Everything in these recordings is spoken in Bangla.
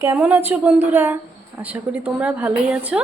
কেমন আছো বন্ধুরা? আশা করি তোমরা ভালোই আছো।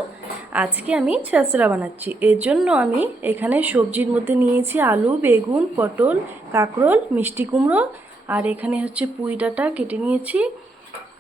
আজকে আমি ছেঁচড়া বানাচ্ছি। এর জন্য আমি এখানে সবজির মধ্যে নিয়েছি আলু, বেগুন, পটল, কাঁকরোল, মিষ্টি কুমড়ো আর এখানে হচ্ছে পুঁই ডাঁটা কেটে নিয়েছি।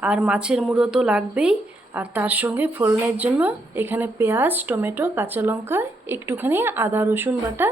আর মাছের মুড়ো তো লাগবেই। আর তার সঙ্গে ফোড়নের জন্য এখানে পেঁয়াজ, টমেটো, কাঁচা লঙ্কা, একটুখানি আদা, রসুন বাটা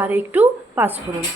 আর একটু পাঁচফোড়ন।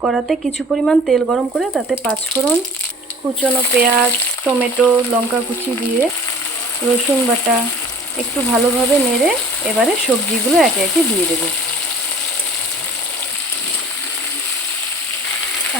কড়াতে কিছু পরিমাণ তেল গরম করে তাতে পাঁচফোড়ন কুচনো পেঁয়াজ, টমেটো, লঙ্কা কুচি দিয়ে রসুন বাটা একটু ভালোভাবে নেড়ে এবারে সবজিগুলো একে একে দিয়ে দেব।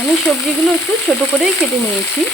আমি সবজিগুলো একটু ছোট করেই কেটে নিয়েছি।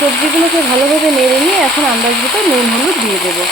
সবজিগুলোকে ভালোভাবে নেড়ে নিয়ে এখন আন্দাজ মতো নুন, হলুদ দিয়ে দেবো।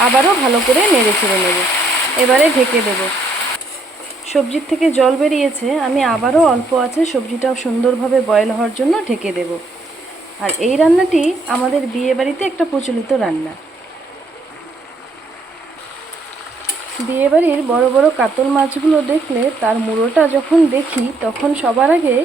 আবারও ভালো করে নেড়ে ছেড়ে নেব। এবারে ঢেকে দেবো। সবজির থেকে জল বেরিয়েছে, আমি আবারও অল্প আছে সবজিটা সুন্দরভাবে বয়েল হওয়ার জন্য ঢেকে দেব। আর এই রান্নাটি আমাদের বিয়ে বাড়িতে একটা প্রচলিত রান্না। বিয়ে বাড়ির বড় বড় কাতল মাছগুলো দেখলে তার মুড়োটা যখন দেখি, তখন সবার আগে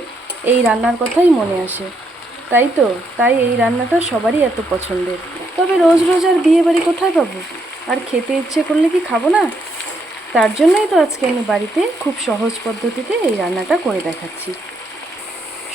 এই রান্নার কথাই মনে আসে। তাই তো, তাই এই রান্নাটা সবারই এত পছন্দের। তবে রোজ রোজ আর বিয়ে বাড়ি কোথায় পাবো? আর খেতে ইচ্ছে করলে কি খাব না? তার জন্যই তো আজকে আমি বাড়িতে খুব সহজ পদ্ধতিতে এই রান্নাটা করে দেখাচ্ছি।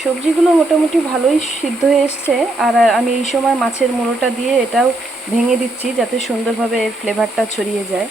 সবজিগুলো মোটামুটি ভালোই সিদ্ধ হয়ে এসছে, আর আমি এই সময় মাছের মুড়োটা দিয়ে এটাও ভেঙে দিচ্ছি যাতে সুন্দরভাবে এর ফ্লেভারটা ছড়িয়ে যায়।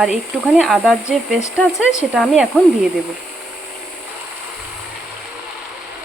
আর একটুখানি আদার যে পেস্টটা আছে সেটা আমি এখন দিয়ে দেব।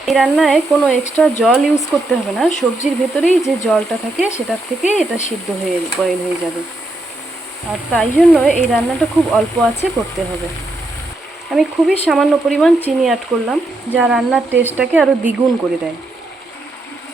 এই রান্নায় কোনো এক্সট্রা জল ইউজ করতে হবে না, সবজির ভেতরেই যে জলটা থাকে সেটার থেকে এটা সিদ্ধ হয়ে বয়েল হয়ে যাবে। আর তাই জন্য এই রান্নাটা খুব অল্প আছে করতে হবে। আমি খুবই সামান্য পরিমাণ চিনি অ্যাড করলাম, যা রান্নার টেস্টটাকে আরও দ্বিগুণ করে দেয়।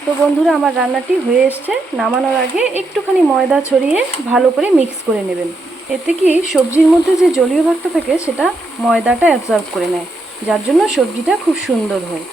তো বন্ধুরা, আমার রান্নাটি হয়ে এসছে। নামানোর আগে একটুখানি ময়দা ছড়িয়ে ভালো করে মিক্স করে নেবেন। এতে কি সবজির মধ্যে যে জলীয় ভাগটা থাকে, সেটা ময়দাটা অ্যাবজর্ব করে নেয়, যার জন্য সবজিটা খুব সুন্দর হয়।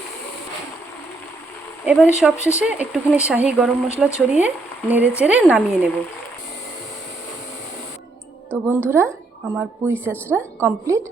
এবারে সবশেষে একটুখানি শাহি গরম মশলা ছড়িয়ে নেড়ে চেড়ে নামিয়ে নেব। তো বন্ধুরা, আমার পুঁই চেঁচড়া কমপ্লিট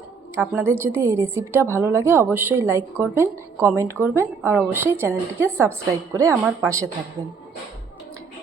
আপনাদের যদি এই রেসিপিটা ভালো লাগে, অবশ্যই লাইক করবেন কমেন্ট করবেন, আর অবশ্যই চ্যানেলটিকে সাবস্ক্রাইব করে আমার পাশে থাকবেন।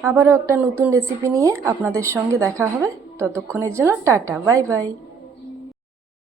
আবারও একটা নতুন রেসিপি নিয়ে আপনাদের সঙ্গে দেখা হবে। ততক্ষণের জন্য টাটা বাই বাই